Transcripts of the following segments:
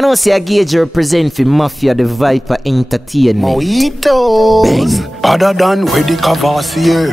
I know see a gauge represent for Mafia the Viper Entertainment. Mojitos. Other than where the Courvoisier.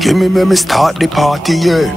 Give me me me start the party, yeah.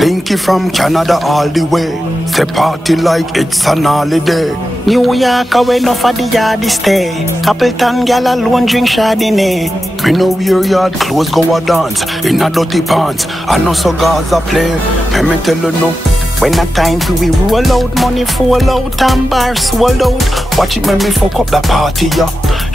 Linky from Canada all the way. Say party like it's an holiday. New York away no for the yard stay. Appleton gal alone drink Chardonnay. Me know wear yard clothes go a dance in a dirty pants. I know so Gaza play. Let me tell you no. When a time for we roll out, money fall out and bars sold out. Watch it make me fuck up the party, yeah.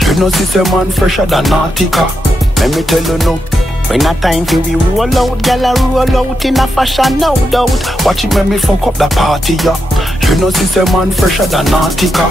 You know see say man fresher than Nautica. Let me tell you no. When a time for we roll out, gal a roll out in a fashion, no doubt. Watch it make me fuck up the party, yeah. You know see say man fresher than Nautica.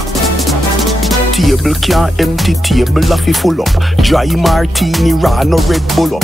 Table can't empty, table a fi full up. Dry martini, no Red Bull up.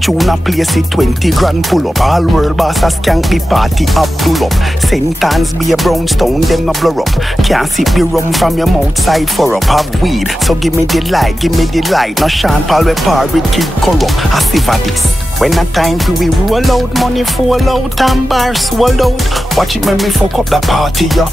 Tuna place it 20 grand pull up. All world boss a skank the party up pull up. Sentence be a brownstone, them no blur up. Can't sip the rum from your mouth side for up. Have weed, so give me the light, give me the light. No Sean Paul we par with Kid Kurrupt. I see for this. When a time for we roll out, money fall out and bars sold out. Watch it make me fuck up the party, yeah.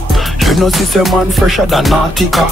You know see man fresher than Nautica.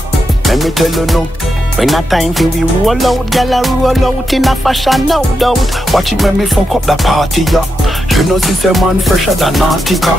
Let me tell you no. When a time for we roll out, gal a roll out in a fashion, no doubt. Watch it make me fuck up the party, yeah. You know see say man fresher than Nautica.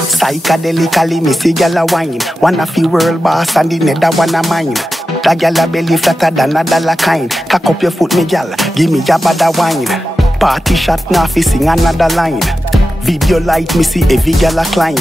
Psychedelically, me see gal a wine. One of the world boss and the nether one a mine. That gal a belly flatter than a dollar kind. Cock up your foot, me gal, give me jab the wine. Party shot, now fi sing another line. Video light, me see every gal a climb.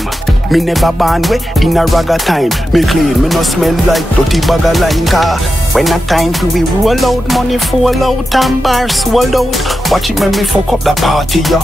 Me never born way in a ragga time. Me clean, me no smell like dirty bag of line car. When a time for we roll out, money fall out and bars sold out. Watch it make me fuck up the party, yeah.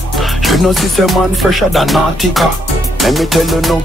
You know see say man fresher than Nautica. Let me tell you no.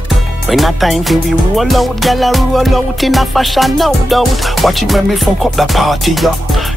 When a time for we roll out, gal a roll out in a fashion, no doubt. Watch it make me fuck up the party, yeah.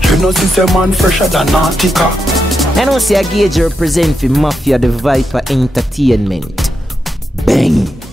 You know see say man fresher than Nautica. Know see a gauge represent for Mafia the Viper Entertainment. Bang!